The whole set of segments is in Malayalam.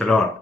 സ്ഥലമാണ്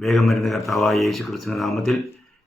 വേഗം വരുന്ന കർത്താവായ യേശു ക്രിസ്തുവിന്റെ നാമത്തിൽ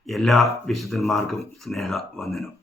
എല്ലാ വിശുദ്ധന്മാർക്കും സ്നേഹ വന്ദനം.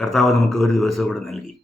കർത്താവ് നമുക്ക് ഒരു ദിവസം കൂടെ നൽകി.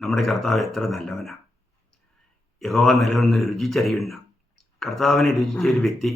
നമ്മുടെ കർത്താവ് എത്ര നല്ലവനാണ് യഹോവ നല്ലവനെന്ന് രുചിച്ചറിയുന്ന കർത്താവിനെ രുചിച്ച ഒരു വ്യക്തി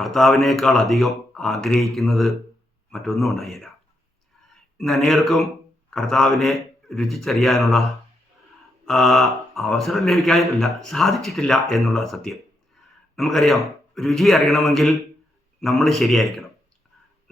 കർത്താവിനേക്കാൾ അധികം ആഗ്രഹിക്കുന്നത് മറ്റൊന്നും ഉണ്ടായില്ല. ഇന്ന് അനേകർക്കും കർത്താവിനെ രുചിച്ചറിയാനുള്ള അവസരം ലഭിക്കാനില്ല സാധിച്ചിട്ടില്ല എന്നുള്ള സത്യം. നമുക്കറിയാം രുചി അറിയണമെങ്കിൽ നമ്മൾ ശരിയായിരിക്കണം.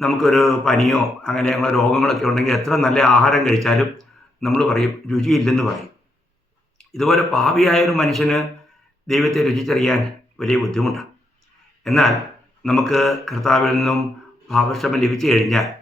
നമുക്കൊരു പനിയോ അങ്ങനെയുള്ള രോഗങ്ങളൊക്കെ ഉണ്ടെങ്കിൽ എത്ര നല്ല ആഹാരം കഴിച്ചാലും നമ്മൾ പറയും രുചിയില്ലെന്ന് പറയും. ഇതുപോലെ പാവിയായ ഒരു മനുഷ്യന് ദൈവത്തെ രുചിച്ചറിയാൻ വലിയ ബുദ്ധിമുട്ടാണ്. എന്നാൽ നമുക്ക് കർത്താവിൽ നിന്നും പാപക്ഷമം ലഭിച്ചു കഴിഞ്ഞാൽ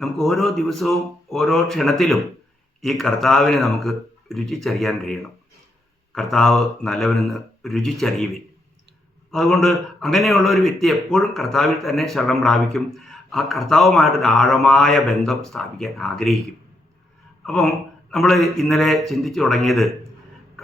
നമുക്ക് ഓരോ ദിവസവും ഓരോ ക്ഷണത്തിലും ഈ കർത്താവിനെ നമുക്ക് രുചിച്ചറിയാൻ കഴിയണം. കർത്താവ് നല്ലവനെന്ന് രുചിച്ചറിയുവിൻ. അതുകൊണ്ട് അങ്ങനെയുള്ള ഒരു വ്യക്തി എപ്പോഴും കർത്താവിൽ തന്നെ ശരണം പ്രാപിക്കും. ആ കർത്താവുമായിട്ടൊരു ആഴമായ ബന്ധം സ്ഥാപിക്കാൻ ആഗ്രഹിക്കും. അപ്പം നമ്മൾ ഇന്നലെ ചിന്തിച്ചു തുടങ്ങിയത്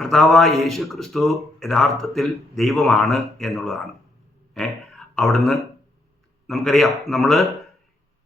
കർത്താവായ യേശു ക്രിസ്തു യഥാർത്ഥത്തിൽ ദൈവമാണ് എന്നുള്ളതാണ്. ഏ അവിടുന്ന് നമുക്കറിയാം നമ്മൾ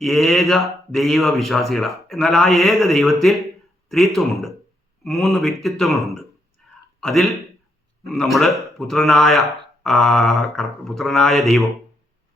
ഏക ദൈവ വിശ്വാസികളാണ് എന്നാൽ ആ ഏക ദൈവത്തിൽ ത്രിത്വമുണ്ട്. മൂന്ന് വ്യക്തിത്വങ്ങളുണ്ട്. അതിൽ നമ്മൾ പുത്രനായ പുത്രനായ ദൈവം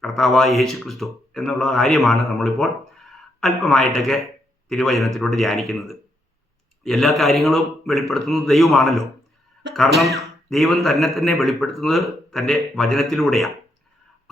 കർത്താവായ യേശു ക്രിസ്തു എന്നുള്ള കാര്യമാണ് നമ്മളിപ്പോൾ അല്പമായിട്ടൊക്കെ തിരുവചനത്തിലൂടെ ധ്യാനിക്കുന്നത്. എല്ലാ കാര്യങ്ങളും വെളിപ്പെടുത്തുന്നത് ദൈവമാണല്ലോ. കാരണം ദൈവം തന്നെ തന്നെ വെളിപ്പെടുത്തുന്നത് തന്റെ വചനത്തിലൂടെയാണ്.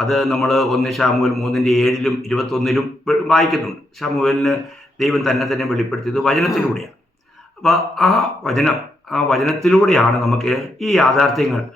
അത് നമ്മൾ ഒന്ന് ഷാമുവൽ മൂന്നിന്റെ ഏഴിലും ഇരുപത്തൊന്നിലും വായിക്കുന്നുണ്ട്. ഷാമുവലിന് ദൈവം തന്നെ തന്നെ വെളിപ്പെടുത്തിയത് വചനത്തിലൂടെയാണ്. അപ്പോൾ ആ വചനം ആ വചനത്തിലൂടെയാണ് നമുക്ക് ഈ യാഥാർത്ഥ്യങ്ങൾ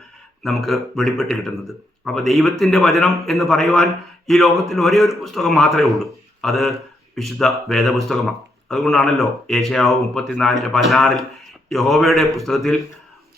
നമുക്ക് വെളിപ്പെട്ട് കിട്ടുന്നത്. അപ്പോൾ ദൈവത്തിന്റെ വചനം എന്ന് പറയുവാൻ ഈ ലോകത്തിൽ ഒരേ ഒരു പുസ്തകം മാത്രമേ ഉള്ളൂ. അത് വിശുദ്ധ വേദപുസ്തകമാണ്. അതുകൊണ്ടാണല്ലോ ഏഷ്യാവ് മുപ്പത്തിനാലിന്റെ പതിനാറിൽ യഹോവയുടെ പുസ്തകത്തിൽ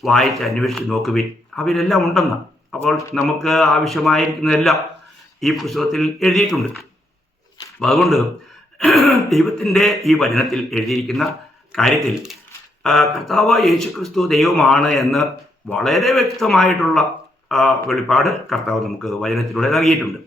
വായിച്ച് അന്വേഷിച്ച് നോക്കുവിൻ. അവരെല്ലാം ഉണ്ടെന്ന്. അപ്പോൾ നമുക്ക് ആവശ്യമായിരിക്കുന്നതെല്ലാം ഈ പുസ്തകത്തിൽ എഴുതിയിട്ടുണ്ട്. അപ്പം അതുകൊണ്ട് ദൈവത്തിന്റെ ഈ വചനത്തിൽ എഴുതിയിരിക്കുന്ന കാര്യത്തിൽ കർത്താവ് യേശു ക്രിസ്തു ദൈവമാണ് എന്ന് വളരെ വ്യക്തമായിട്ടുള്ള വെളിപ്പാട് കർത്താവ് നമുക്ക് വചനത്തിലൂടെ നൽകിയിട്ടുണ്ട്.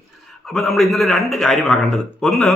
അപ്പോൾ നമ്മൾ ഇന്നലെ രണ്ട് കാര്യമാകേണ്ടത്. ഒന്ന്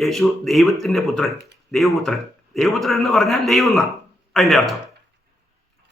യേശു ദൈവത്തിന്റെ പുത്രൻ ദൈവപുത്രൻ. ദൈവപുത്രൻ എന്ന് പറഞ്ഞാൽ ദൈവം എന്നാണ് അതിന്റെ അർത്ഥം.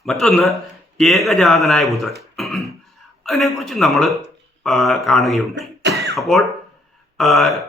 മറ്റൊന്ന് ഏകജാതനായ പുത്രൻ. അതിനെക്കുറിച്ച് നമ്മൾ കാണുകയുണ്ട് അപ്പോൾ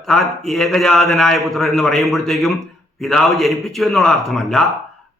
താൻ ഏകജാതനായ പുത്രൻ എന്ന് പറയുമ്പോഴത്തേക്കും പിതാവ് ജനിപ്പിച്ചു എന്നുള്ള അർത്ഥമല്ല.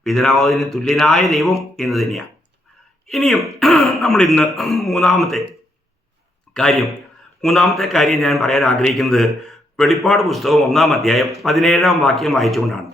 പിതാവിന് തുല്യനായ ദൈവം എന്ന് തന്നെയാണ്. ഇനിയും നമ്മൾ ഇന്ന് മൂന്നാമത്തെ കാര്യം മൂന്നാമത്തെ കാര്യം ഞാൻ പറയാൻ ആഗ്രഹിക്കുന്നത് വെളിപ്പാട് പുസ്തകം ഒന്നാം അധ്യായം പതിനേഴാം വാക്യം വായിച്ചുകൊണ്ടാണ്.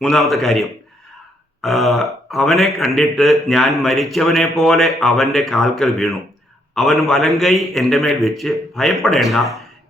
മൂന്നാമത്തെ കാര്യം അവനെ കണ്ടിട്ട് ഞാൻ മരിച്ചവനെ പോലെ അവന്റെ കാൽക്കൽ വീണു. അവൻ വലങ്കൈ എന്റെ മേൽ വെച്ച് ഭയപ്പെടേണ്ട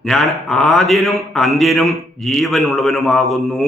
ഞാൻ ആദ്യനും അന്ത്യനും ജീവനുള്ളവനുമാകുന്നു.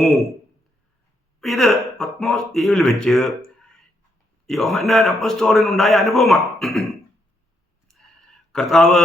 ഇത് പത്മോസ് ദ്വീപിൽ വെച്ച് യോഹന്നാൻ അപ്പസ്തോളിനുണ്ടായ അനുഭവമാണ്. കർത്താവ്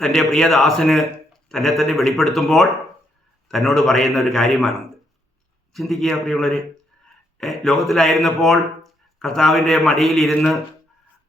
തന്റെ പ്രിയദാസന് തന്നെ തന്നെ വെളിപ്പെടുത്തുമ്പോൾ തന്നോട് പറയുന്ന ഒരു കാര്യമാണ് ചിന്തിക്കുക പ്രിയമുള്ളവരെ ഏ, ലോകത്തിലായിരുന്നപ്പോൾ കർത്താവിന്റെ മടിയിലിരുന്ന്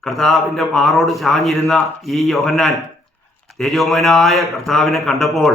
കർത്താവിന്റെ മാറോട് ചാഞ്ഞിരുന്ന ഈ യോഹന്നാൻ തേജോമനായ കർത്താവിനെ കണ്ടപ്പോൾ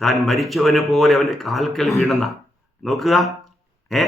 താൻ മരിച്ചവനെ പോലെ അവന്റെ കാൽക്കൽ വീണെന്ന. നോക്കുക. ഏ?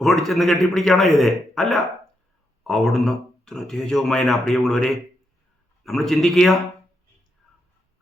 ഓടിച്ചെന്ന് കെട്ടിപ്പിടിക്കാണോ ഇതേ? അല്ല. അവിടുന്ന് തേജോമയന പ്രിയമുള്ളവരെ. നമ്മൾ ചിന്തിക്കുക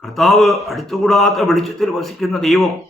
കർത്താവ് അടുത്തുകൂടാത്ത വെളിച്ചത്തിൽ വസിക്കുന്ന ദൈവം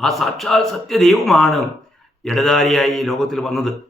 ആ സാക്ഷാൽ സത്യദൈവമാണ് ജഡധാരിയായി ഈ ലോകത്തിൽ വന്നത്.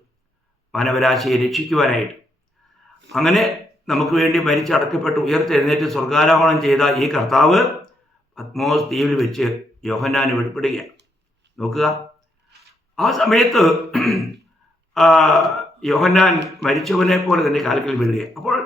മാനവരാശിയെ രക്ഷിക്കുവാനായിട്ട്. അങ്ങനെ നമുക്ക് വേണ്ടി മരിച്ചടക്കപ്പെട്ട് ഉയർത്തെഴുന്നേറ്റ് സ്വർഗാരോഹണം ചെയ്ത ഈ കർത്താവ് പത്മോസ് ദ്വീപിൽ വെച്ച് യോഹന്നാന് വെളിപ്പെടുകയാണ്. നോക്കുക. ആ സമയത്ത് യോഹന്നാൻ മരിച്ചവനെ പോലെ തന്നെ കാൽക്കൽ വീഴുക അപ്പോൾ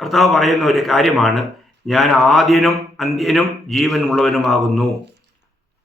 കർത്താവ് പറയുന്ന ഒരു കാര്യമാണ് ഞാൻ ആദ്യനും അന്ത്യനും ജീവനുള്ളവനുമാകുന്നു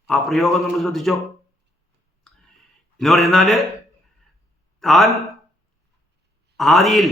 ആ പ്രയോഗം നമ്മൾ ശ്രദ്ധിച്ചോ? എന്ന് പറഞ്ഞാൽ താൻ ആദിയിൽ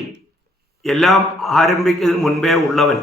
എല്ലാം ആരംഭിക്കുന്നതിന് മുൻപേ ഉള്ളവൻ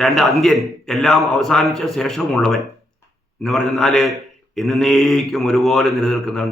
രണ്ട് അന്ത്യൻ എല്ലാം അവസാനിച്ച ശേഷമുള്ളവൻ എന്ന് പറഞ്ഞാൽ എന്നേക്കും ഒരുപോലെ നിലനിൽക്കുന്നവൻ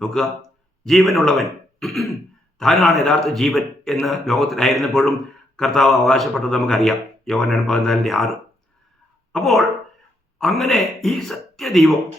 നോക്കുക ജീവനുള്ളവൻ. താനാണ് യഥാർത്ഥ ജീവൻ എന്ന് ലോകത്തിലായിരുന്നപ്പോഴും കർത്താവ് അവകാശപ്പെട്ടത് നമുക്കറിയാം. യോഗനാണ് പതിനാലിന്റെ ആറ്. അപ്പോൾ അങ്ങനെ ഈ സത്യദൈവം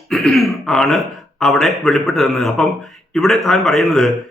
ആണ് അവിടെ വെളിപ്പെട്ട് തന്നത് അപ്പം ഇവിടെ താൻ പറയുന്നത്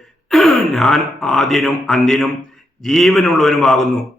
ഞാൻ ആദ്യനും അന്ത്യനും ജീവനുള്ളവനുമാകുന്നു.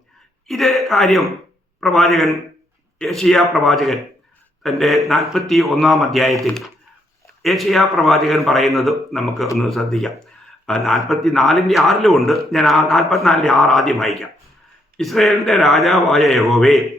ഇതേ കാര്യം പ്രവാചകൻ ഏഷ്യ പ്രവാചകൻ തന്റെ നാൽപ്പത്തി ഒന്നാം അധ്യായത്തിൽ ഏഷ്യ പ്രവാചകൻ പറയുന്നത് നമുക്ക് ഒന്ന് ശ്രദ്ധിക്കാം. നാൽപ്പത്തി നാലിന്റെ ആറിലുമുണ്ട് ഞാൻ ആ നാൽപ്പത്തിനാലിന്റെ ആറ് ആദ്യം വായിക്കാം. ഇസ്രയേലിന്റെ രാജാവായ യഹോവേ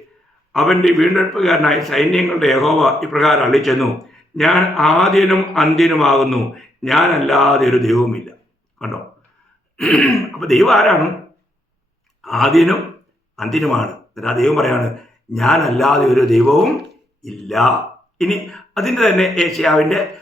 അവന്റെ വീണ്ടെടുപ്പുകാരനായ സൈന്യങ്ങളുടെ യഹോവ ഇപ്രകാരം അളിച്ചെന്നു ഞാൻ ആദ്യനും അന്ത്യനുമാകുന്നു ഞാനല്ലാതെ ഒരു ദൈവവുമില്ല. കണ്ടോ? അപ്പോൾ ദൈവം ആരാണ്? ആദ്യനും അന്ത്യനുമാണ്. എന്നിട്ട് ആ ദൈവം പറയാണ് ഞാനല്ലാതെ ഒരു ദൈവവും ഇല്ല. ഇനി അതിന്റെ തന്നെ ഏഷ്യാവിന്റെ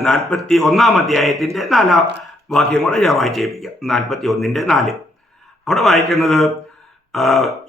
നാൽപ്പത്തി ഒന്നാം അധ്യായത്തിന്റെ നാലാം വാക്യം കൂടെ ഞാൻ വായിച്ചേപ്പിക്കാം നാൽപ്പത്തി ഒന്നിന്റെ നാല്. അവിടെ വായിക്കുന്നത്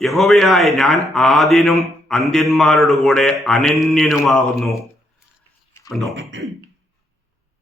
യഹോവയായ ഞാൻ ആദ്യനും അന്ത്യന്മാരുടെ കൂടെ അനന്യനുമാകുന്നു എന്തോ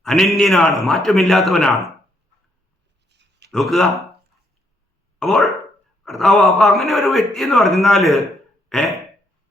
അനന്യനാണ് മാറ്റമില്ലാത്തവനാണ്. നോക്കുക. അപ്പോൾ കർത്താവ് അപ്പൊ അങ്ങനെ ഒരു വ്യക്തി എന്ന് പറഞ്ഞാൽ ഏ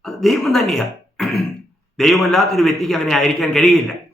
അത് ദൈവം തന്നെയാണ് ദൈവമല്ലാത്തൊരു വ്യക്തിക്ക് അങ്ങനെ ആയിരിക്കാൻ കഴിയില്ല.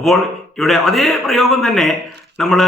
അപ്പോൾ ഇവിടെ അതേ പ്രയോഗം തന്നെ നമ്മൾ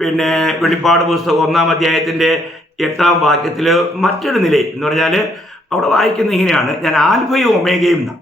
പിന്നെ വെളിപ്പാട് പുസ്തകം ഒന്നാം അധ്യായത്തിന്റെ എട്ടാം വാക്യത്തിൽ മറ്റൊരു നിലയിൽ എന്ന് പറഞ്ഞാൽ അവിടെ വായിക്കുന്നത് ഇങ്ങനെയാണ്. ഞാൻ ആൽഫയും ഒമേഗയും എന്നാണ്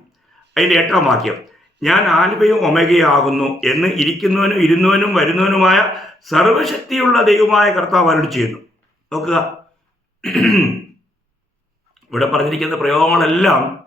അതിന്റെ എട്ടാം വാക്യം. ഞാൻ ആൽഫയും ഒമേഗയും ആകുന്നു എന്ന് ഇരിക്കുന്നവനും ഇരുന്നവനും വരുന്നവനുമായ സർവശക്തിയുള്ള ദൈവമായ കർത്താവ് അരുടെ ചെയ്യുന്നു. നോക്കുക. ഇവിടെ പറഞ്ഞിരിക്കുന്ന പ്രയോഗങ്ങളെല്ലാം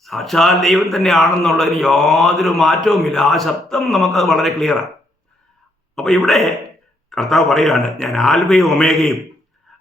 സാക്ഷാൽ ദൈവം തന്നെയാണെന്നുള്ളതിന് യാതൊരു മാറ്റവുമില്ല. ആ ശബ്ദം നമുക്കത് വളരെ ക്ലിയറാണ് അപ്പോൾ ഇവിടെ കർത്താവ് പറയുകയാണ് ഞാൻ ആൽബയും ഒമേഗയും.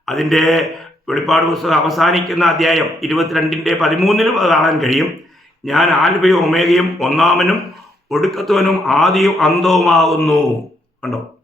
അതിന്റെ വെളിപ്പാട് പുസ്തകം അവസാനിക്കുന്ന അധ്യായം ഇരുപത്തിരണ്ടിന്റെ പതിമൂന്നിലും അത് കാണാൻ കഴിയും. ഞാൻ ആൽബയും ഒമേഗയും ഒന്നാമനും ഒടുക്കത്തവനും ആദ്യവും അന്തവുമാകുന്നു കണ്ടോ?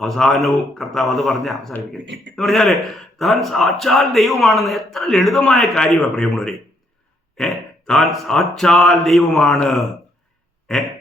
അവസാനവും കർത്താവ് അത് പറഞ്ഞ് അവസാനിപ്പിക്കുന്നത് എന്ന് പറഞ്ഞാൽ താൻ സാക്ഷാൽ ദൈവമാണെന്ന് എത്ര ലളിതമായ കാര്യമാണ് പ്രിയമുള്ളവരെ. താൻ സാക്ഷാൽ ദൈവമാണ്.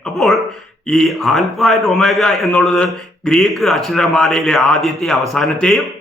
അപ്പോൾ ഈ ആൽഫ ആൻഡ് ഒമേഗ എന്നുള്ളത് ഗ്രീക്ക് അക്ഷരമാലയിലെ ആദ്യത്തെ അവസാനത്തെയും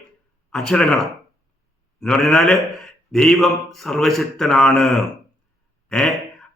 അക്ഷരങ്ങളാണ്. എന്ന് പറഞ്ഞാൽ ദൈവം സർവശക്തനാണ്. ഏ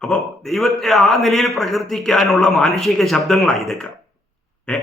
അപ്പോൾ ദൈവത്തെ ആ നിലയിൽ പ്രകീർത്തിക്കാനുള്ള മാനുഷിക ശബ്ദങ്ങളാണ് ഇതൊക്കെ. ഏ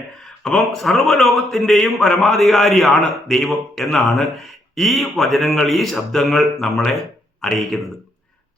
അപ്പം സർവലോകത്തിന്റെയും പരമാധികാരിയാണ് ദൈവം എന്നാണ് ഈ വചനങ്ങൾ ഈ ശബ്ദങ്ങൾ നമ്മളെ അറിയിക്കുന്നത്.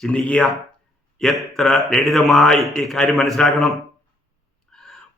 ചിന്തിക്കുക. എത്ര ലളിതമായി ഈ കാര്യം മനസ്സിലാക്കണം?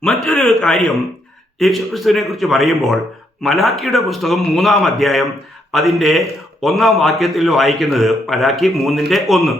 മറ്റൊരു കാര്യം യേശുക്രിസ്തുവിനെ കുറിച്ച് പറയുമ്പോൾ മലാക്കിയുടെ പുസ്തകം മൂന്നാം അധ്യായം അതിന്റെ ഒന്നാം വാക്യത്തിൽ വായിക്കുന്നത് മലാക്കി മൂന്നിന്റെ ഒന്ന്.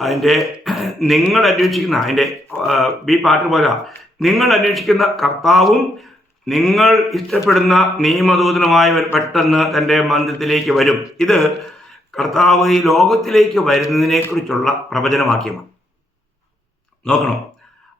അതിന്റെ നിങ്ങൾ അന്വേഷിക്കുന്ന അതിന്റെ ബി പാട്ട് പോലെ നിങ്ങൾ അന്വേഷിക്കുന്ന കർത്താവും നിങ്ങൾ ഇഷ്ടപ്പെടുന്ന നിയമദൂതനുമായവൻ പെട്ടെന്ന് തന്റെ മന്ദിരത്തിലേക്ക് വരും. ഇത് കർത്താവ് ഈ ലോകത്തിലേക്ക് വരുന്നതിനെക്കുറിച്ചുള്ള പ്രവചനവാക്യമാണ്. നോക്കണം?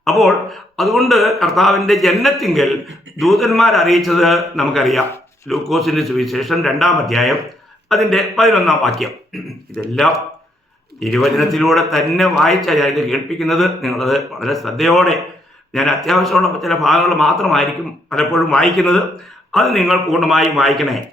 അപ്പോൾ അതുകൊണ്ട് കർത്താവിന്റെ ജന്നത്തിങ്കൽ ദൂതന്മാർ അറിയിച്ചത് നമുക്കറിയാം. ലൂക്കോസിന്റെ സുവിശേഷം രണ്ടാം അധ്യായം അതിന്റെ പതിനൊന്നാം വാക്യം. ഇതെല്ലാം തിരുവചനത്തിലൂടെ തന്നെ വായിച്ചാൽ ഞാൻ ഇത് കേൾപ്പിക്കുന്നത് നിങ്ങളത് വളരെ ശ്രദ്ധയോടെ ഞാൻ അത്യാവശ്യമുള്ള ചില ഭാഗങ്ങൾ മാത്രമായിരിക്കും പലപ്പോഴും വായിക്കുന്നത്. അത് നിങ്ങൾ പൂർണമായും വായിക്കണേ.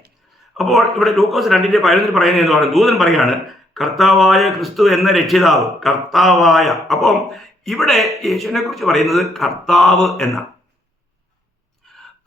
അപ്പോൾ ഇവിടെ ലൂക്കോസ് രണ്ടിന്റെ പതിനൊന്നിൽ പറയുന്നത് എന്താണ് ദൂതൻ പറയാണ് കർത്താവായ ക്രിസ്തു എന്ന രക്ഷിതാവ് കർത്താവായ. അപ്പം ഇവിടെ യേശുവിനെ കുറിച്ച് പറയുന്നത് കർത്താവ് എന്ന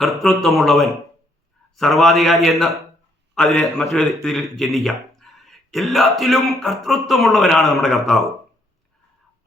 കർത്തൃത്വമുള്ളവൻ സർവാധികാരി എന്ന് അതിനെ മറ്റൊരു ഇതിൽ ചിന്തിക്കാം. എല്ലാത്തിലും കർത്തൃത്വമുള്ളവനാണ് നമ്മുടെ കർത്താവ്.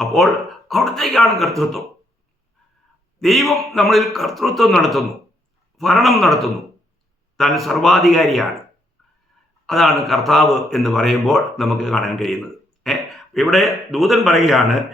അപ്പോൾ അവിടത്തേക്കാണ് കർത്തൃത്വം. ദൈവം നമ്മളിൽ കർത്തൃത്വം നടത്തുന്നു ഭരണം നടത്തുന്നു. താൻ സർവാധികാരിയാണ്. അതാണ് കർത്താവ് എന്ന് പറയുമ്പോൾ നമുക്ക് കാണാൻ കഴിയുന്നത്. ഇവിടെ ദൂതൻ പറയുകയാണ്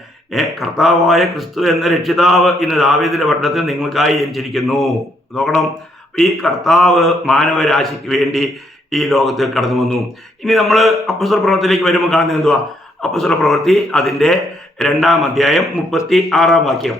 കർത്താവായ ക്രിസ്തു എന്ന രക്ഷിതാവ് ഇന്ന് ദാവീദിന്റെ പട്ടണത്തിൽ നിങ്ങൾക്കായി ജനിച്ചിരിക്കുന്നു. നോക്കണം ഈ കർത്താവ് മാനവരാശിക്ക് വേണ്ടി ഈ ലോകത്ത് കടന്നു വന്നു. ഇനി നമ്മൾ അപ്പസ്വല പ്രവർത്തിയിലേക്ക് വരുമ്പോൾ കാണുന്നത് എന്തുവാ? അപ്പസ്വല പ്രവൃത്തി അതിന്റെ രണ്ടാം അധ്യായം മുപ്പത്തി ആറാം വാക്യം.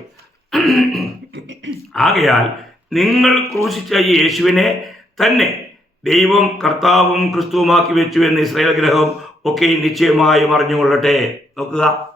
ആകയാൽ നിങ്ങൾ ക്രൂശിച്ച ഈ യേശുവിനെ തന്നെ ദൈവം കർത്താവും ക്രിസ്തുവുമാക്കി വെച്ചു എന്ന് ഇസ്രായേൽ ഗ്രഹം ഒക്കെ നിശ്ചയമായും അറിഞ്ഞുകൊള്ളട്ടെ. നോക്കുക.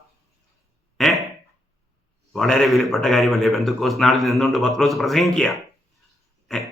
ഏ? വളരെ വിലപ്പെട്ട കാര്യമല്ലേ? ബന്ധുക്കോസ് നാളിൽ നിന്നുകൊണ്ട് പത്രോസ് പ്രസംഗിക്കുക.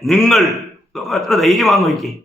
നിങ്ങൾ എത്ര ധൈര്യമാണെന്ന് നോക്കി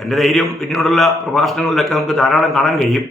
തന്റെ ധൈര്യം പിന്നീടുള്ള പ്രഭാഷണങ്ങളിലൊക്കെ നമുക്ക് ധാരാളം കാണാൻ കഴിയും.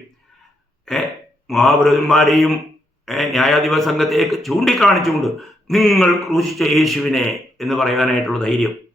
മഹാപുരന്മാരെയും ന്യായാധിപ സംഘത്തെയൊക്കെ ചൂണ്ടിക്കാണിച്ചുകൊണ്ട് നിങ്ങൾ ക്രൂശിച്ച യേശുവിനെ എന്ന് പറയാനായിട്ടുള്ള ധൈര്യം.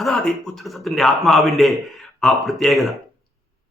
അതാ ദൈ- പുത്രത്വത്തിന്റെ ആത്മാവിന്റെ ആ പ്രത്യേകത.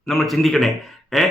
നമ്മൾ ചിന്തിക്കണേ. ഏ?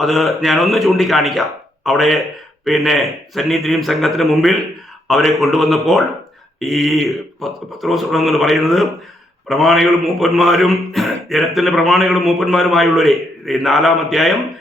അത് ഞാനൊന്ന് ചൂണ്ടിക്കാണിക്കാം. അവിടെ പിന്നെ സന്നിധിയും സംഘത്തിന് മുമ്പിൽ അവരെ കൊണ്ടുവന്നപ്പോൾ ഈ പത്രോസ് എന്ന് പറയുന്നത് പ്രമാണികളും മൂപ്പന്മാരും ജനത്തിന്റെ പ്രമാണികളും മൂപ്പന്മാരുമായുള്ളവരെ നാലാം അധ്യായം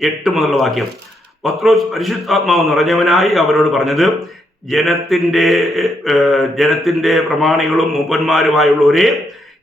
എട്ട് മുതലുള്ള വാക്യം. പത്രോസ് പരിശുദ്ധാത്മാവ് നിറഞ്ഞവനായി അവരോട് പറഞ്ഞത് ജനത്തിന്റെ ജനത്തിന്റെ പ്രമാണികളും മൂപ്പന്മാരുമായുള്ളവരെ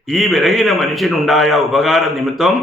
ഈ വിലഹീന മനുഷ്യനുണ്ടായ ഉപകാര നിമിത്തം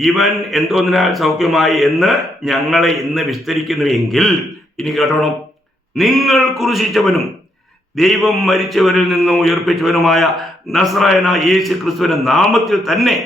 ഇവൻ എന്തോന്നിനാൽ സൗഖ്യമായി എന്ന് ഞങ്ങളെ ഇന്ന് വിസ്തരിക്കുന്നുവെങ്കിൽ ഇനി കേട്ടോണം. നിങ്ങൾ കുറിശിച്ചവനും ദൈവം മരിച്ചവരിൽ നിന്നും ഉയർപ്പിച്ചവനുമായ നസ്രായന യേശു ക്രിസ്തുവിന്റെ നാമത്തിൽ തന്നെ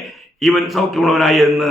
ഇവൻ സൗഖ്യമുള്ളവനായി എന്ന്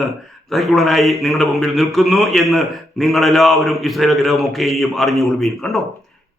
സൗഖ്യമുള്ളവനായി നിങ്ങളുടെ മുമ്പിൽ നിൽക്കുന്നു എന്ന് നിങ്ങളെല്ലാവരും ഇസ്രായേൽ ഗ്രഹമൊക്കെയും അറിഞ്ഞുകൊള്ളുകയും കണ്ടോ?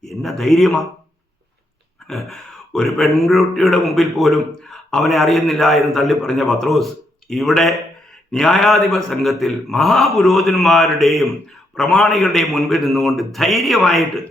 എന്ന ധൈര്യമാ. ഒരു പെൺകുട്ടിയുടെ മുമ്പിൽ പോലും അവനെ അറിയുന്നില്ല എന്ന് തള്ളി പറഞ്ഞ പത്രോസ് ഇവിടെ ന്യായാധിപ സംഘത്തിൽ മഹാപുരോഹിതന്മാരുടെയും പ്രമാണികളുടെയും മുൻപിൽ നിന്നുകൊണ്ട് ധൈര്യമായിട്ട്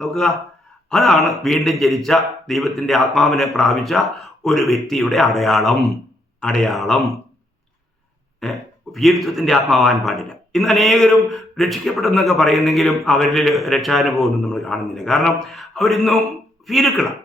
നോക്കുക. അതാണ് വീണ്ടും ജനിച്ച ദൈവത്തിന്റെ ആത്മാവിനെ പ്രാപിച്ച ഒരു വ്യക്തിയുടെ അടയാളം. അടയാളം. വീരത്വത്തിന്റെ ആത്മാവാൻ പാടില്ല. ഇന്ന് അനേകരും രക്ഷിക്കപ്പെട്ടെന്നൊക്കെ പറയുന്നെങ്കിലും അവരിൽ രക്ഷാനുഭവമൊന്നും നമ്മൾ കാണുന്നില്ല. കാരണം അവരിന്നും ഭീരുക്കളാണ്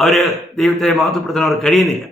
അവർ ദൈവത്തെ മഹത്വപ്പെടുത്താൻ അവർ കഴിയുന്നില്ല.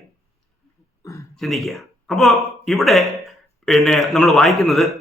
ചിന്തിക്കുക. അപ്പോൾ ഇവിടെ പിന്നെ നമ്മൾ വായിക്കുന്നത്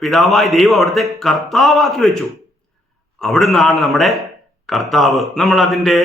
പിതാവായ ദൈവം അവിടുത്തെ കർത്താവാക്കി വെച്ചു. അവിടുന്നാണ് നമ്മുടെ കർത്താവ്. നമ്മൾ അതിന്റെ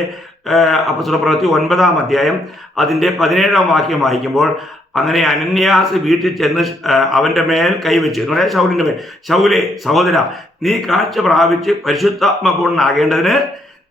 അപ്പസുര പ്രവൃത്തി ഒൻപതാം അധ്യായം അതിന്റെ പതിനേഴാം വാക്യം വായിക്കുമ്പോൾ അങ്ങനെ അനന്യാസ് വീട്ടിൽ ചെന്ന് അവന്റെ മേൽ കൈവച്ചു എന്ന് പറയാം ശൗലിന്റെ മേൽ. ശൗലെ സഹോദര നീ കാഴ്ച പ്രാപിച്ച് പരിശുദ്ധാത്മപൂർണനാകേണ്ടതിന്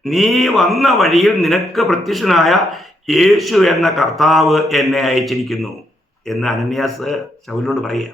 നീ വന്ന വഴിയിൽ നിനക്ക് പ്രത്യക്ഷനായ യേശു എന്ന കർത്താവ് എന്നെ അയച്ചിരിക്കുന്നു. എന്ന് അനന്യാസ് ശൗലിനോട് പറയുക.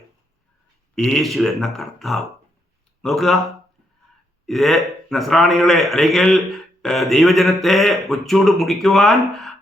യേശു എന്ന കർത്താവ്. നോക്കുക. ഇത് നസ്രാണികളെ അല്ലെങ്കിൽ ദൈവജനത്തെ കൊച്ചൂട് മുടിക്കുവാൻ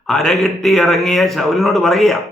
അരകെട്ടി ഇറങ്ങിയ ശൗലിനോട് പറയുക.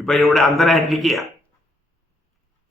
ഇപ്പൊ ഇവിടെ അന്ധനായിട്ടിരിക്കുക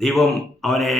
ദൈവം അവനെ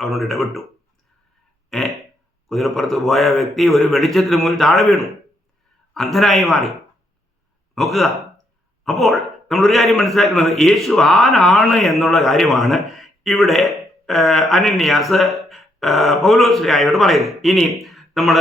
അവനോട് ഇടപെട്ടു. ഏ കുതിരപ്പുറത്ത് പോയ വ്യക്തി ഒരു വെളിച്ചത്തിന് മുന്നിൽ താഴെ വീണു. അന്ധനായി മാറി. നോക്കുക. അപ്പോൾ നമ്മളൊരു കാര്യം മനസ്സിലാക്കുന്നത്. യേശു ആരാണ് എന്നുള്ള കാര്യമാണ് ഇവിടെ അനന്യാസ് പൗലോസ് രായോട് പറയുന്നത്. ഇനി നമ്മൾ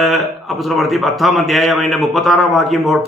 അപ്പസ്രവർത്തി പത്താം അധ്യായം അതിന്റെ മുപ്പത്താറാം വാക്യുമ്പോൾ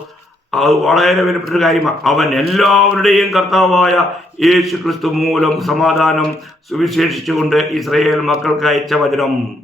അത് വളരെ വിലപ്പെട്ടൊരു കാര്യമാണ് അവൻ എല്ലാവരുടെയും കർത്താവായ യേശു ക്രിസ്തു മൂലം സമാധാനം സുവിശേഷിച്ചുകൊണ്ട് ഇസ്രയേൽ മക്കൾക്ക് അയച്ച വചനം.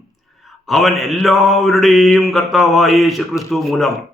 അവൻ എല്ലാവരുടെയും കർത്താവായ യേശു ക്രിസ്തു മൂലം.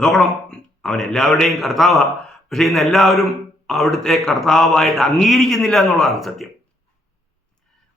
നോക്കണം അവൻ എല്ലാവരുടെയും കർത്താവാ. പക്ഷെ ഇന്ന് എല്ലാവരും അവിടുത്തെ കർത്താവായിട്ട് അംഗീകരിക്കുന്നില്ല എന്നുള്ളതാണ് സത്യം.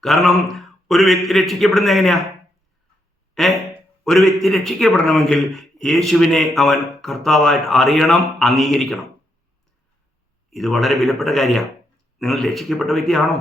കാരണം ഒരു വ്യക്തി രക്ഷിക്കപ്പെടുന്നത് എങ്ങനെയാ? ഏ? ഒരു വ്യക്തി രക്ഷിക്കപ്പെടണമെങ്കിൽ യേശുവിനെ അവൻ കർത്താവായിട്ട് അറിയണം അംഗീകരിക്കണം. ഇത് വളരെ വിലപ്പെട്ട കാര്യമാണ്. നിങ്ങൾ രക്ഷിക്കപ്പെട്ട വ്യക്തിയാണോ?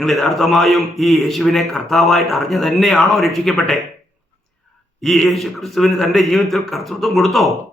നിങ്ങൾ യഥാർത്ഥമായും ഈ യേശുവിനെ കർത്താവായിട്ട് അറിഞ്ഞു തന്നെയാണോ രക്ഷിക്കപ്പെട്ടെ? ഈ യേശു ക്രിസ്തുവിന് തന്റെ ജീവിതത്തിൽ കർത്തൃത്വം കൊടുത്തോ?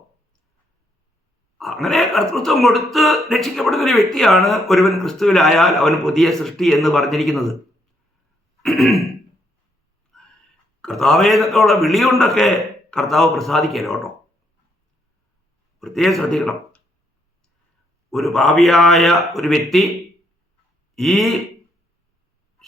അങ്ങനെ കർത്തൃത്വം കൊടുത്ത് രക്ഷിക്കപ്പെടുന്ന ഒരു വ്യക്തിയാണ് ഒരുവൻ ക്രിസ്തുവിലായാൽ അവൻ പുതിയ സൃഷ്ടി എന്ന് പറഞ്ഞിരിക്കുന്നത്. കർത്താവേ എന്നൊക്കെയുള്ള വിളി കൊണ്ടൊക്കെ കർത്താവ് പ്രസാദിക്കല്ലോ കേട്ടോ. പ്രത്യേകം ശ്രദ്ധിക്കണം. ഒരു ഭാവിയായ ഒരു വ്യക്തി ഈ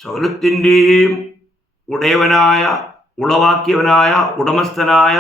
സൗലത്തിന്റെയും ഉടയവനായ ഉളവാക്കിയവനായ ഉടമസ്ഥനായ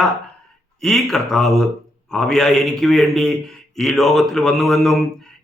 ഈ കർത്താവ് ഭാവിയായി എനിക്ക് വേണ്ടി ഈ ലോകത്തിൽ വന്നുവെന്നും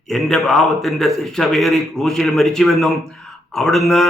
എന്റെ പാപത്തിന്റെ ശിക്ഷ വേറി ക്രൂശിൽ മരിച്ചുവെന്നും അവിടുന്ന്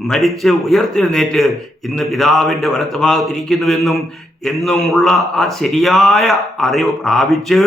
മരിച്ച് ഉയർത്തെഴുന്നേറ്റ് ഇന്ന് പിതാവിന്റെ വലത്ത് ഭാഗത്തിരിക്കുന്നുവെന്നും എന്നുമുള്ള ആ ശരിയായ അറിവ് പ്രാപിച്ച്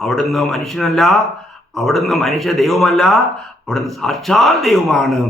അവിടുന്ന് മനുഷ്യനല്ല അവിടുന്ന് മനുഷ്യ ദൈവമല്ല അവിടുന്ന് സാക്ഷാൽ ദൈവമാണ്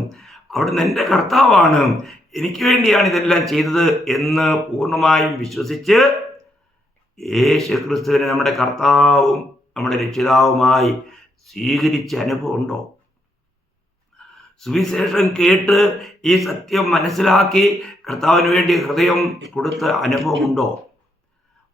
അവിടുന്ന് എന്റെ കർത്താവാണ് എനിക്ക് വേണ്ടിയാണ് ഇതെല്ലാം ചെയ്തത് എന്ന് പൂർണമായും വിശ്വസിച്ച് യേശു ക്രിസ്തുവിനെ നമ്മുടെ കർത്താവും നമ്മുടെ രക്ഷിതാവുമായി സ്വീകരിച്ച അനുഭവം ഉണ്ടോ? സുവിശേഷം കേട്ട് ഈ സത്യം മനസ്സിലാക്കി കർത്താവിന് വേണ്ടി ഹൃദയം കൊടുത്ത അനുഭവമുണ്ടോ?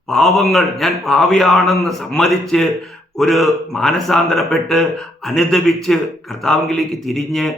പാവങ്ങൾ ഞാൻ പാവിയാണെന്ന് സമ്മതിച്ച് ഒരു മാനസാന്തരപ്പെട്ട് അനുദപിച്ച് കർത്താവിലേക്ക് തിരിഞ്ഞ്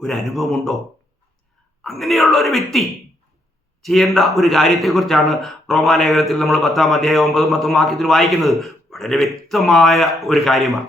ഒരു അനുഭവമുണ്ടോ? അങ്ങനെയുള്ള ഒരു വ്യക്തി ചെയ്യേണ്ട ഒരു കാര്യത്തെക്കുറിച്ചാണ് റോമാലേഖനത്തിൽ നമ്മൾ പത്താം അധ്യായം ഒമ്പതും പത്തും വാക്യത്തിൽ വായിക്കുന്നത്. വളരെ വ്യക്തമായ ഒരു കാര്യമാണ്.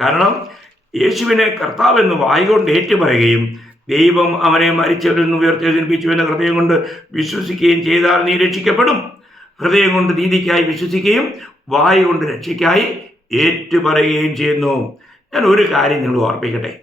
കാരണം യേശുവിനെ കർത്താവെന്ന് വായികൊണ്ട് ഏറ്റുപറയുകയും ദൈവം അവനെ മരിച്ചവരിൽ നിന്ന് ഉയർത്തെഴുന്നേൽപ്പിച്ചുവെന്ന് ഹൃദയം കൊണ്ട് വിശ്വസിക്കുകയും ചെയ്താൽ നീ രക്ഷിക്കപ്പെടും. ഹൃദയം കൊണ്ട് നീതിക്കായി വിശ്വസിക്കുകയും വായു കൊണ്ട് രക്ഷയ്ക്കായി ഏറ്റുപറയുകയും ചെയ്യുന്നു. ഞാൻ ഒരു കാര്യം നിങ്ങൾ ഓർപ്പിക്കട്ടെ.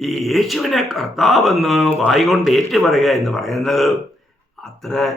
ഈ യേശുവിനെ കർത്താവെന്ന് വായു കൊണ്ട് ഏറ്റുപറയുക എന്ന് പറയുന്നത് അത്ര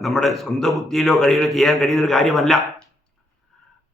നമ്മുടെ സ്വന്തം ബുദ്ധിയിലോ കഴിയിലോ ചെയ്യാൻ കഴിയുന്നൊരു കാര്യമല്ല.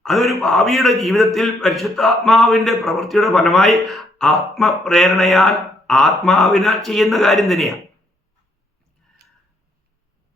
അതൊരു ഭാവിയുടെ ജീവിതത്തിൽ പരിശുദ്ധാത്മാവിന്റെ പ്രവൃത്തിയുടെ ഫലമായി ആത്മപ്രേരണയാൽ ആത്മാവിനാൽ ചെയ്യുന്ന കാര്യം തന്നെയാണ്.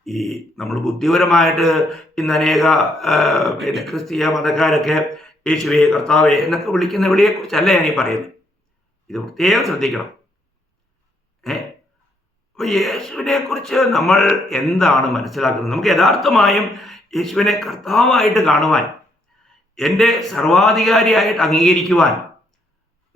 ഈ നമ്മൾ ബുദ്ധിപരമായിട്ട് ഇന്ന് അനേക ക്രിസ്തീയ മതക്കാരൊക്കെ യേശുവെ കർത്താവെ എന്നൊക്കെ വിളിക്കുന്ന വിളിയെക്കുറിച്ചല്ല ഞാൻ ഈ പറയുന്നത്. ഇത് പ്രത്യേകം ശ്രദ്ധിക്കണം. ഏ? അപ്പോൾ യേശുവിനെ കുറിച്ച് നമ്മൾ എന്താണ് മനസ്സിലാക്കുന്നത്? നമുക്ക് യഥാർത്ഥമായും യേശുവിനെ കർത്താവായിട്ട് കാണുവാൻ എന്റെ സർവാധികാരിയായിട്ട് അംഗീകരിക്കുവാൻ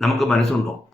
നമുക്ക് മനസ്സുണ്ടോ?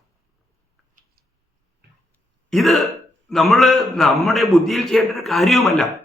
ഇത് നമ്മൾ നമ്മുടെ ബുദ്ധിയിൽ ചെയ്യേണ്ട ഒരു കാര്യവുമല്ല.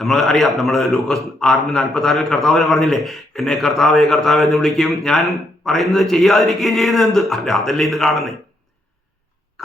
നമ്മൾ അറിയാം നമ്മൾ ലൂക്കോസ് ആറിന് നാൽപ്പത്തി ആറിൽ കർത്താവിനെ പറഞ്ഞില്ലേ എന്നെ കർത്താവേ കർത്താവ് എന്ന് വിളിക്കും. ഞാൻ പറയുന്നത് ചെയ്യാതിരിക്കുകയും ചെയ്യുന്നത് എന്ത്? അല്ല അതല്ലേ ഇത് കാണുന്നേ.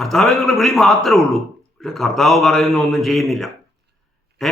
കർത്താവ് എന്നുള്ള വിളി മാത്രമേ ഉള്ളൂ. പക്ഷെ കർത്താവ് പറയുന്ന ഒന്നും ചെയ്യുന്നില്ല. ഏ?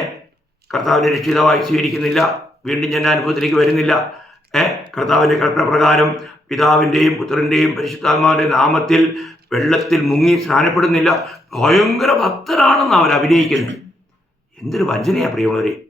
കർത്താവിനെ രക്ഷിതാവായി സ്വീകരിക്കുന്നില്ല. വീണ്ടും ഞാൻ അനുഭവത്തിലേക്ക് വരുന്നില്ല. ഏ? കർത്താവിന്റെ കൽപ്പന പ്രകാരം പിതാവിന്റെയും പുത്രന്റെയും പരിശുദ്ധാത്മാവിന്റെ നാമത്തിൽ വെള്ളത്തിൽ മുങ്ങി സ്നാനപ്പെടുന്നില്ല. ഭയങ്കര ഭക്തരാണെന്ന് അവർ അഭിനയിക്കുന്നത് എന്തൊരു വഞ്ചനയാ പ്രിയമുള്ളവരെ.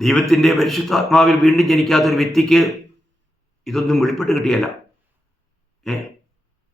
ദൈവത്തിന്റെ പരിശുദ്ധാത്മാവിൽ വീണ്ടും ജനിക്കാത്തൊരു വ്യക്തിക്ക് ഇതൊന്നും വെളിപ്പെട്ട് കിട്ടിയല്ല. ഏ?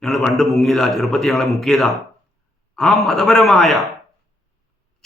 ഞങ്ങൾ പണ്ട് മുങ്ങിയതാ ചെറുപ്പത്തിൽ ഞങ്ങളെ മുക്കിയതാ. ആ മതപരമായ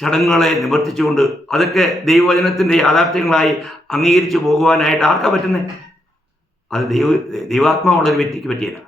ചടങ്ങുകളെ നിവർത്തിച്ചുകൊണ്ട് അതൊക്കെ ദൈവവചനത്തിന്റെ യാഥാർത്ഥ്യങ്ങളായി അംഗീകരിച്ചു പോകുവാനായിട്ട് ആർക്കാ പറ്റുന്നത് അത് ദൈവ ദൈവാത്മാവുള്ള ഒരു വ്യക്തിക്ക് പറ്റിയില്ല.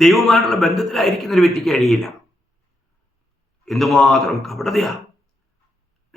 ദൈവവുമായിട്ടുള്ള ബന്ധത്തിലായിരിക്കുന്ന ഒരു വ്യക്തിക്ക് കഴിയില്ല. എന്തുമാത്രം കപടതയാ.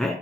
ഏ?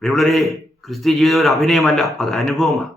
പ്രിയമുള്ളവരെ ക്രിസ്ത്യ ജീവിതം ഒരു അഭിനയമല്ല അത് അനുഭവമാണ്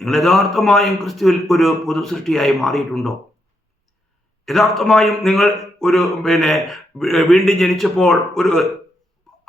നിങ്ങൾ യഥാർത്ഥമായും ക്രിസ്തുവിൽ ഒരു പൊതു സൃഷ്ടിയായി മാറിയിട്ടുണ്ടോ? യഥാർത്ഥമായും നിങ്ങൾ ഒരു പിന്നെ വീണ്ടും ജനിച്ചപ്പോൾ ഒരു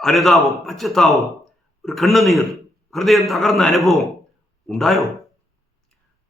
അനുതാപം പച്ചത്താവും ഒരു കണ്ണുനീർ ഹൃദയം തകർന്ന അനുഭവം ഉണ്ടായോ?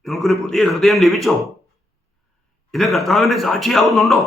നിങ്ങൾക്കൊരു പുതിയ ഹൃദയം ലഭിച്ചോ? ഇത് കർത്താവിന്റെ സാക്ഷിയാവുന്നുണ്ടോ?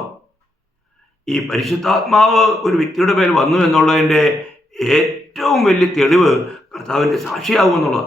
ഈ പരിശുദ്ധാത്മാവ് ഒരു വ്യക്തിയുടെ മേൽ വന്നു എന്നുള്ളതിന്റെ ഏറ്റവും വലിയ തെളിവ് കർത്താവിന്റെ സാക്ഷിയാവും എന്നുള്ളത്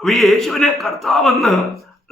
അപ്പോൾ ഈ യേശുവിനെ കർത്താവെന്ന്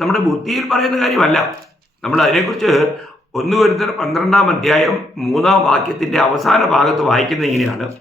നമ്മുടെ ബുദ്ധിയിൽ പറയുന്ന കാര്യമല്ല. നമ്മൾ അതിനെക്കുറിച്ച് ഒന്ന് വരുത്തർ പന്ത്രണ്ടാം അധ്യായം മൂന്നാം വാക്യത്തിന്റെ അവസാന ഭാഗത്ത് വായിക്കുന്നത് ഇങ്ങനെയാണ്.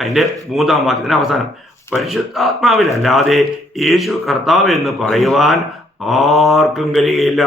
അതിന്റെ മൂന്നാം വാക്യത്തിന്റെ അവസാനം. പരിശുദ്ധാത്മാവിലല്ലാതെ യേശു കർത്താവ് എന്ന് പറയുവാൻ ആർക്കും കഴിയില്ല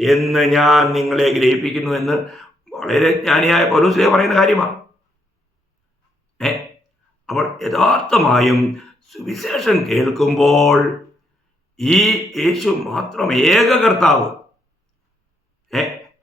എന്ന് ഞാൻ നിങ്ങളെ ഗ്രഹിപ്പിക്കുന്നു എന്ന് വളരെ ജ്ഞാനിയായ പൗലോസിലെ പറയുന്ന കാര്യമാണ്. ഏ? അപ്പോൾ യഥാർത്ഥമായും സുവിശേഷം കേൾക്കുമ്പോൾ ഈ യേശു മാത്രം ഏക കർത്താവ്.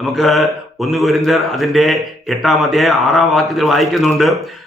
നമുക്ക് ഒന്ന് കുരിന്തർ അതിന്റെ എട്ടാം അധ്യായം ആറാം വാക്യത്തിൽ വായിക്കുന്നുണ്ട്.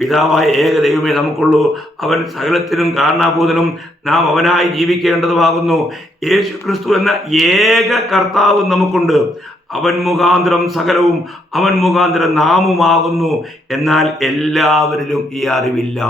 പിതാവായ ഏക ദൈവമേ നമുക്കുള്ളൂ. അവൻ സകലത്തിനും കാരണാഭൂതനും നാം അവനായി ജീവിക്കേണ്ടതുമാകുന്നു. യേശു ക്രിസ്തു എന്ന ഏക കർത്താവും നമുക്കുണ്ട്. അവൻ മുഖാന്തരം സകലവും അവൻ മുഖാന്തരം നാമുമാകുന്നു. എന്നാൽ എല്ലാവരിലും ഈ അറിവില്ല.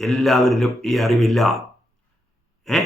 എല്ലാവരിലും ഈ അറിവില്ല. ഏ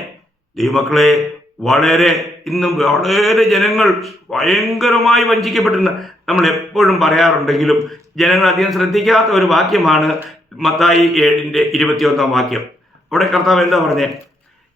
ദൈവമക്കളെ വളരെ ഇന്നും വളരെ ജനങ്ങൾ ഭയങ്കരമായി വഞ്ചിക്കപ്പെട്ടിരുന്ന നമ്മൾ എപ്പോഴും പറയാറുണ്ടെങ്കിലും ജനങ്ങൾ അധികം ശ്രദ്ധിക്കാത്ത ഒരു വാക്യമാണ് മത്തായി ഏഴിന്റെ ഇരുപത്തിയൊന്നാം വാക്യം. അവിടെ കർത്താവ് എന്താ പറഞ്ഞേ?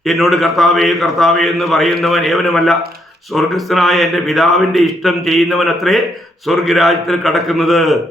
എന്നോട് കർത്താവേ കർത്താവേ എന്ന് പറയുന്നവൻ ഏവനുമല്ല. സ്വർഗസ്ഥനായ എന്റെ പിതാവിന്റെ ഇഷ്ടം ചെയ്യുന്നവൻ അത്രേ സ്വർഗരാജ്യത്തിൽ കടക്കുന്നത്.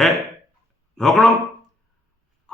ഏ? നോക്കണം.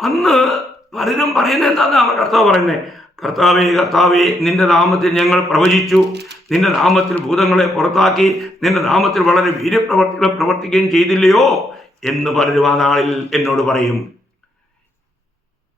അന്ന് പലരും പറയുന്നത് എന്താണെന്ന് കർത്താവ് പറയുന്നത് കർത്താവേ കർത്താവേ നിന്റെ നാമത്തിൽ ഞങ്ങൾ പ്രവചിച്ചു. നിന്റെ നാമത്തിൽ ഭൂതങ്ങളെ പുറത്താക്കി. നിന്റെ നാമത്തിൽ വളരെ വീര്യപ്രവർത്തികൾ പ്രവർത്തിക്കുകയും ചെയ്തില്ലയോ എന്ന് പലരും ആ നാളിൽ എന്നോട് പറയും.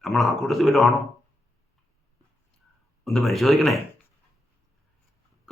നമ്മൾ ആ കൂട്ടത്തിൽ വരുവാണോ ഒന്ന് പരിശോധിക്കണേ.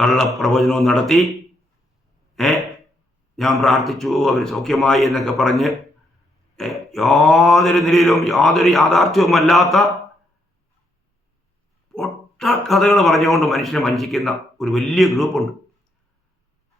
കള്ളപ്രവചനവും നടത്തി ഏ ഞാൻ പ്രാർത്ഥിച്ചു അവർ സൗഖ്യമായി എന്നൊക്കെ പറഞ്ഞ് യാതൊരു നിലയിലും യാതൊരു യാഥാർത്ഥ്യവുമല്ലാത്ത കഷ്ടകഥകൾ പറഞ്ഞുകൊണ്ട് മനുഷ്യനെ വഞ്ചിക്കുന്ന ഒരു വലിയ ഗ്രൂപ്പുണ്ട്.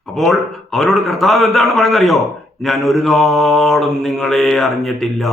അപ്പോൾ അവരോട് കർത്താവ് എന്താണ് പറയുന്നറിയോ? ഞാൻ ഒരു നാളും നിങ്ങളെ അറിഞ്ഞിട്ടില്ല.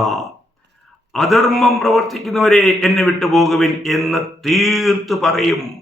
അധർമ്മം പ്രവർത്തിക്കുന്നവരെ എന്നെ വിട്ടുപോകുവിൻ എന്ന് തീർത്ത് പറയും.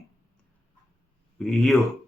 അയ്യോ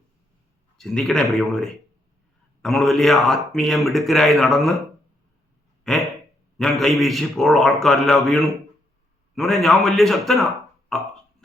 ചിന്തിക്കണേ പ്രിയമുള്ളവരെ. നമ്മൾ വലിയ ആത്മീയ മിടുക്കരായി നടന്ന് ഏ ഞാൻ കൈവീശിയപ്പോൾ ആൾക്കാരെല്ലാം വീണു. എന്ന് പറഞ്ഞാൽ ഞാൻ വലിയ ശക്തനാ. ആ,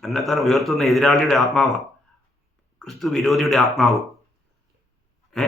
തന്നെത്താൻ ഉയർത്തുന്ന എതിരാളിയുടെ ആത്മാവാണ് ക്രിസ്തു വിരോധിയുടെ ആത്മാവ്. ഏ?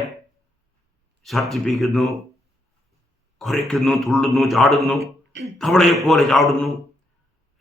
ഛർദ്ദിപ്പിക്കുന്നു കുരയ്ക്കുന്നു തുള്ളുന്നു ചാടുന്നു തവളയെപ്പോലെ ചാടുന്നു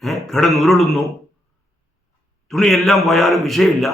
ഏ? കിടന്നുരുളുന്നു. തുണിയെല്ലാം പോയാലും വിഷയമില്ല.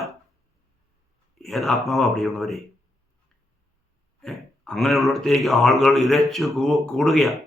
ഏതാത്മാവ് അവിടെയുള്ളവരെ അങ്ങനെയുള്ളിടത്തേക്ക് ആളുകൾ ഇരച്ചു കൂടുകയാണ്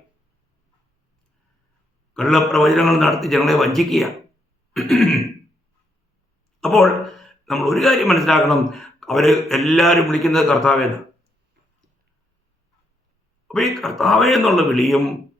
കള്ളപ്രവചനങ്ങൾ നടത്തി ജനങ്ങളെ വഞ്ചിക്കുക അപ്പോൾ നമ്മൾ ഒരു കാര്യം മനസ്സിലാക്കണം. അവർ എല്ലാവരും വിളിക്കുന്നത് കർത്താവേന്ന്. അപ്പോൾ ഈ കർത്താവേ എന്നുള്ള വിളിയും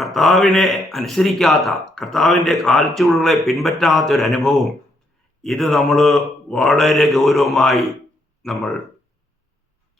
കർത്താവിനെ അനുസരിക്കാത്ത കർത്താവിന്റെ കാൽച്ചുവടുകളെ പിൻപറ്റാത്ത ഒരു അനുഭവം ഇത് നമ്മൾ വളരെ ഗൗരവമായി നമ്മൾ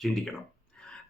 ചിന്തിക്കണം.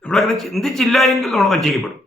നമ്മളങ്ങനെ ചിന്തിച്ചില്ല എങ്കിൽ നമ്മൾ വഞ്ചിക്കപ്പെടും.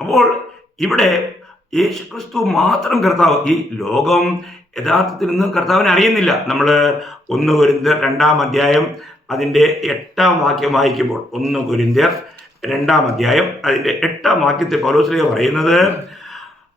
അപ്പോൾ ഇവിടെ യേശുക്രിസ്തു മാത്രം കർത്താവ്. ഈ ലോകം യഥാർത്ഥത്തിൽ ഒന്നും കർത്താവിനെ അറിയുന്നില്ല. നമ്മൾ ഒന്ന് കുരിന്തർ രണ്ടാം അധ്യായം അതിന്റെ എട്ടാം വാക്യം വായിക്കുമ്പോൾ ഒന്ന് കുരിന്തർ രണ്ടാം അധ്യായം അതിന്റെ എട്ടാം വാക്യത്തിൽ പൗലോസ്ലിയ പറയുന്നത്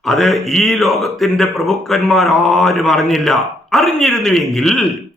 അത് ഈ ലോകത്തിന്റെ പ്രഭുക്കന്മാർ ആരും അറിഞ്ഞില്ല. അറിഞ്ഞിരുന്നുവെങ്കിൽ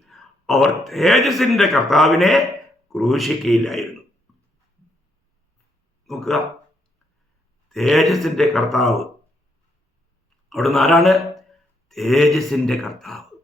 അവർ തേജസിന്റെ കർത്താവിനെ ക്രൂശിക്കയില്ലായിരുന്നു നോക്കുക. തേജസിന്റെ കർത്താവ് അവിടുന്ന് ആരാണ്? തേജസിന്റെ കർത്താവ്.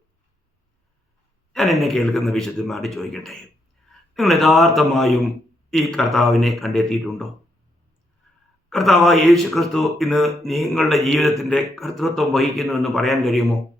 ഞാൻ എന്നെ കേൾക്കുന്ന വിശുദ്ധന്മാരോട് ചോദിക്കട്ടെ നിങ്ങൾ യഥാർത്ഥമായും ഈ കർത്താവിനെ കണ്ടെത്തിയിട്ടുണ്ടോ? കർത്താവ് യേശു ക്രിസ്തു ഇന്ന് നിങ്ങളുടെ ജീവിതത്തിന്റെ കർത്തൃത്വം വഹിക്കുന്നു എന്ന് പറയാൻ കഴിയുമോ?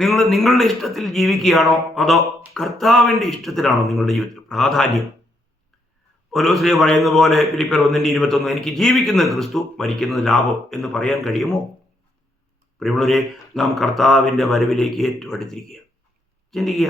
നിങ്ങൾ നിങ്ങളുടെ ഇഷ്ടത്തിൽ ജീവിക്കുകയാണോ അതോ കർത്താവിന്റെ ഇഷ്ടത്തിലാണോ നിങ്ങളുടെ ജീവിതത്തിൽ പ്രാധാന്യം? ഒലോസ്ലിയ പറയുന്ന പോലെ ഫിലിപ്പർ ഒന്നിന്റെ ഇരുപത്തൊന്ന് എനിക്ക് ജീവിക്കുന്നത് ക്രിസ്തു മരിക്കുന്നത് ലാഭം എന്ന് പറയാൻ കഴിയുമോ? പ്രിയമുള്ളവരെ നാം കർത്താവിന്റെ വരവിലേക്ക് ഏറ്റവും അടുത്തിരിക്കുക ചിന്തിക്കുക?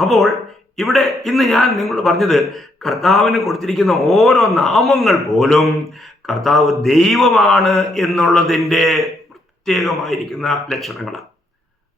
അപ്പോൾ ഇവിടെ ഇന്ന് ഞാൻ നിങ്ങളോട് പറഞ്ഞത് കർത്താവിന് കൊടുത്തിരിക്കുന്ന ഓരോ നാമങ്ങൾ പോലും കർത്താവ് ദൈവമാണ് എന്നുള്ളതിന്റെ പ്രത്യേകമായിരിക്കുന്ന ലക്ഷണങ്ങളാണ്.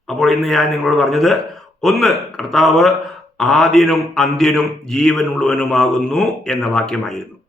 അപ്പോൾ ഇന്ന് ഞാൻ നിങ്ങളോട് പറഞ്ഞത് ഒന്ന് കർത്താവ് ആദ്യനും അന്ത്യനും ജീവനുള്ളവനുമാകുന്നു എന്ന വാക്യമായിരുന്നു.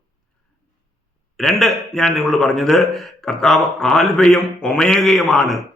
രണ്ട് ഞാൻ നിങ്ങളോട് പറഞ്ഞത് കർത്താവ് ആൽഫയും ഒമേഗയുമാണ്.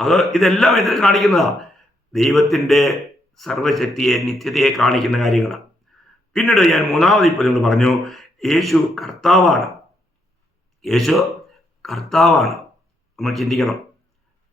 അത് ഇതെല്ലാം ഇതിൽ കാണിക്കുന്നതാ. ദൈവത്തിന്റെ സർവശക്തിയെ നിത്യതയെ കാണിക്കുന്ന കാര്യങ്ങളാണ് പിന്നീട് ഞാൻ മൂന്നാമത് ഇപ്പോൾ നിങ്ങൾ പറഞ്ഞു യേശു കർത്താവാണ്. യേശു കർത്താവാണ്. നമ്മൾ ചിന്തിക്കണം.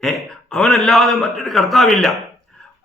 ഏ അവനല്ലാതെ മറ്റൊരു കർത്താവില്ല.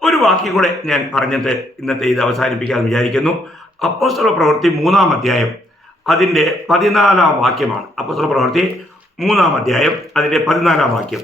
ഒരു വാക്കി കൂടെ ഞാൻ പറഞ്ഞിട്ട് ഇന്നത്തെ ഇത് അവസാനിപ്പിക്കാൻ വിചാരിക്കുന്നു. അപ്പോസ്തല പ്രവൃത്തി മൂന്നാം അധ്യായം അതിന്റെ പതിനാലാം വാക്യമാണ്. അപ്പോസ്തല പ്രവർത്തി മൂന്നാം അധ്യായം അതിന്റെ പതിനാലാം വാക്യം.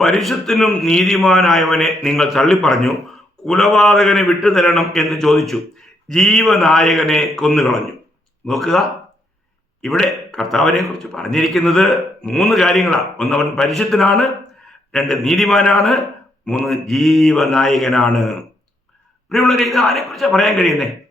പരിശുദ്ധനും നീതിമാനായവനെ നിങ്ങൾ തള്ളിപ്പറഞ്ഞു കുലപാതകനെ വിട്ടുതരണം എന്ന് ചോദിച്ചു. ജീവനായകനെ കൊന്നുകളഞ്ഞു. നോക്കുക. ഇവിടെ കർത്താവിനെ കുറിച്ച് പറഞ്ഞിരിക്കുന്നത് മൂന്ന് കാര്യങ്ങളാണ്. ഒന്ന് അവൻ പരിശുദ്ധനാണ് രണ്ട് നീതിമാനാണ് മൂന്ന് ജീവനായകനാണ്. പ്രിയമുള്ളവരെ ഇത് ആരെക്കുറിച്ചാണ് പറയാൻ കഴിയുന്നേ?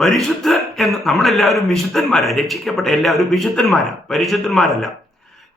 പരിശുദ്ധൻ എന്ന് നമ്മളെല്ലാവരും വിശുദ്ധന്മാരാ രക്ഷിക്കപ്പെട്ട എല്ലാവരും വിശുദ്ധന്മാരാ പരിശുദ്ധന്മാരല്ല.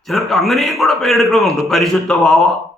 ചിലർക്ക് അങ്ങനെയും കൂടെ പേരെടുക്കണമെന്നുണ്ട് പരിശുദ്ധ വാവ.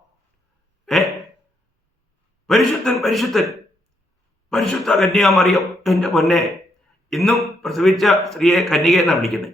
ഏ? പരിശുദ്ധൻ പരിശുദ്ധൻ. പരിശുദ്ധ കന്യാമറിയം എന്റെ പൊന്നെ. ഇന്നും പ്രസവിച്ച സ്ത്രീയെ കന്യക എന്നാണ് വിളിക്കുന്നത്.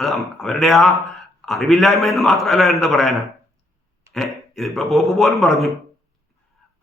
അത് അവരുടെ ആ അറിവില്ലായ്മ എന്ന് മാത്രമല്ല എന്താ പറയാനാ? ഏ? ഇതിപ്പോൾ പോപ്പ് പോലും പറഞ്ഞു.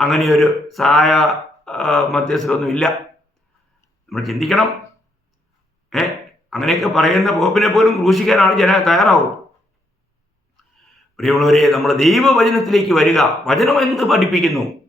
അങ്ങനെയൊരു സഹായ മധ്യസ്ഥരൊന്നും ഇല്ല നമ്മൾ ചിന്തിക്കണം. ഏ അങ്ങനെയൊക്കെ പറയുന്ന പോപ്പിനെ പോലും ക്രൂശിക്കാനാണ് ജന തയ്യാറാവും. പ്രിയമുള്ളവരെ നമ്മൾ ദൈവവചനത്തിലേക്ക് വരിക. വചനം എന്ത് പഠിപ്പിക്കുന്നു?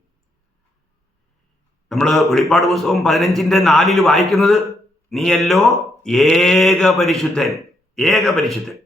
നമ്മൾ വെളിപ്പാട് പുസ്തകം പതിനഞ്ചിന്റെ നാലിൽ വായിക്കുന്നത് നീയല്ലോ ഏക പരിശുദ്ധൻ ഏക പരിശുദ്ധൻ.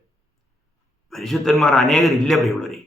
പരിശുദ്ധന്മാർ അനേകരില്ല പ്രിയമുള്ളവരെ.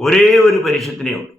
ഒരേ ഒരു പരിശുദ്ധനേ ഉള്ളൂ.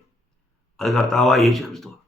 അത് കർത്താവായ യേശു ക്രിസ്തു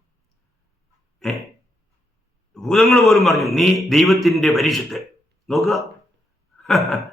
ഏ ഭൂതങ്ങൾ പോലും പറഞ്ഞു നീ ദൈവത്തിന്റെ പരിശുദ്ധൻ നോക്കുക.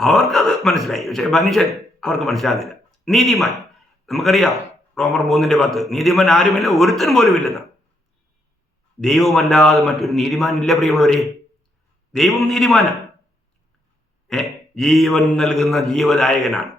അവർക്കത് മനസ്സിലായി. പക്ഷേ മനുഷ്യൻ അവർക്ക് മനസ്സിലാകുന്നില്ല. നീതിമാൻ. നമുക്കറിയാം റോമർ മൂന്നിന്റെ പത്ത് നീതിമാൻ ആരുമില്ല ഒരുത്തൻ പോലും ഇല്ലെന്ന്. ദൈവമല്ലാതെ മറ്റൊരു നീതിമാൻ ഇല്ല പ്രിയമുള്ളവരെ. ദൈവം നീതിമാനാണ് ജീവൻ നൽകുന്ന ജീവദായകനാണ്.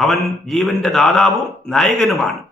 അവൻ ജീവന്റെ ദാതാവും നായകനുമാണ്.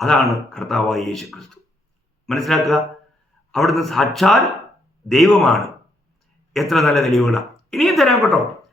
അതാണ് കർത്താവായ യേശു ക്രിസ്തു മനസ്സിലാക്കുക? അവിടുന്ന് സാക്ഷാൽ ദൈവമാണ്. എത്ര നല്ല തെളിവുകളാണ് ഇനിയും തരാം കേട്ടോ.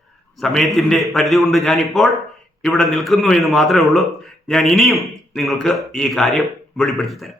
സമയത്തിന്റെ പരിധി കൊണ്ട് ഞാനിപ്പോൾ ഇവിടെ നിൽക്കുന്നു എന്ന് മാത്രമേ ഉള്ളൂ. ഞാൻ ഇനിയും നിങ്ങൾക്ക് ഈ കാര്യം വെളിപ്പെടുത്തി തരാം.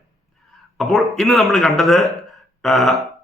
അപ്പോൾ ഇന്ന് നമ്മൾ കണ്ടത്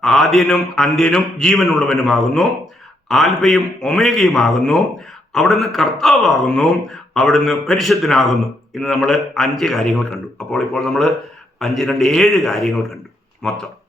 ആദ്യനും അന്ത്യനും ജീവനുള്ളവനുമാകുന്നു. ആൽഫയും ഒമേഗയുമാകുന്നു. അവിടുന്ന് കർത്താവാകുന്നു. അവിടുന്ന് പരിശുദ്ധനാകുന്നു. ഇന്ന് നമ്മൾ അഞ്ച് കാര്യങ്ങൾ കണ്ടു. അപ്പോൾ ഇപ്പോൾ നമ്മൾ അഞ്ച് രണ്ട് ഏഴ് കാര്യങ്ങൾ കണ്ടു മൊത്തം.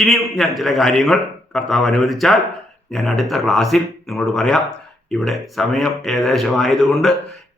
ഇനിയും ഞാൻ ചില കാര്യങ്ങൾ കർത്താവ് അനുവദിച്ചാൽ ഞാൻ അടുത്ത ക്ലാസ്സിൽ നിങ്ങളോട് പറയാം. ഇവിടെ സമയം ഏകദേശമായതുകൊണ്ട്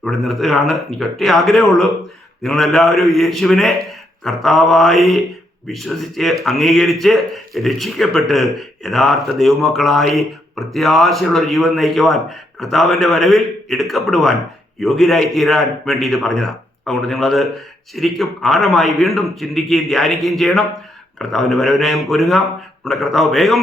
ഇവിടെ നിർത്തുകയാണ്. എനിക്ക് ഒറ്റ ആഗ്രഹമുള്ളൂ നിങ്ങളെല്ലാവരും യേശുവിനെ കർത്താവായി വിശ്വസിച്ച് അംഗീകരിച്ച് രക്ഷിക്കപ്പെട്ട് യഥാർത്ഥ ദൈവമക്കളായി പ്രത്യാശയുള്ള ജീവൻ നയിക്കുവാൻ കർത്താവിന്റെ വരവിൽ എടുക്കപ്പെടുവാൻ യോഗ്യരായി തീരാൻ വേണ്ടി ഇത് പറഞ്ഞതാണ് അതുകൊണ്ട് നിങ്ങളത് ശരിക്കും ആഴമായി വീണ്ടും ചിന്തിക്കുകയും ധ്യാനിക്കുകയും ചെയ്യണം. കർത്താവിന്റെ വരവിനെ നമുക്ക് ഒരുങ്ങാം. നമ്മുടെ കർത്താവ് വേഗം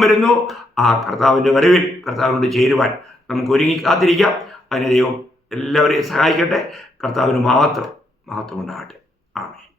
വരുന്നു. ആ കർത്താവിന്റെ വരവിൽ കർത്താവിനോട് ചേരുവാൻ നമുക്ക് ഒരുങ്ങി കാത്തിരിക്കാം. അതിന് ദൈവം എല്ലാവരെയും സഹായിക്കട്ടെ. കർത്താവിന് മാത്രം മാത്രം ഉണ്ടാകട്ടെ. ആമേ